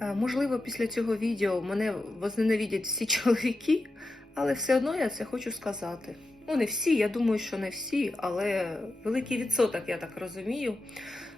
Можливо, після цього відео мене возненавидять всі чоловіки, але все одно я це хочу сказати. Ну, не всі, я думаю, що не всі, але великий відсоток, я так розумію.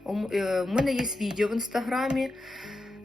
У е, мене є відео в інстаграмі,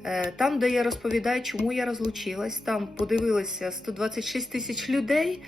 е, там, де я розповідаю, чому я розлучилась. Там подивилися 126 тисяч людей.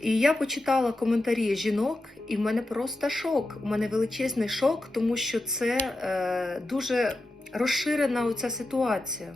І я почитала коментарі жінок, і в мене просто шок. У мене величезний шок, тому що це е, дуже розширена оця ситуація.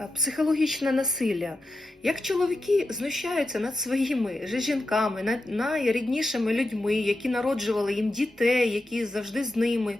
Е, Психологічне насилля. Як чоловіки знущаються над своїми же жінками, над найріднішими людьми, які народжували їм дітей, які завжди з ними.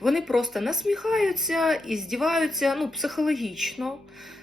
Вони просто насміхаються і здіваються ну, психологічно.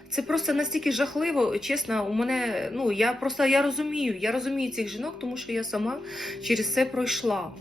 Це просто настільки жахливо, чесно, у мене, ну я просто я розумію, я розумію цих жінок, тому що я сама через це пройшла.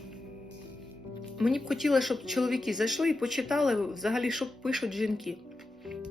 Мені б хотілося, щоб чоловіки зайшли і почитали взагалі, що пишуть жінки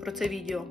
про це відео.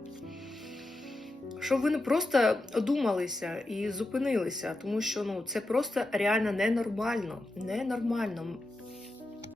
Щоб вони просто одумалися і зупинилися, тому що ну, це просто реально ненормально. Ненормально.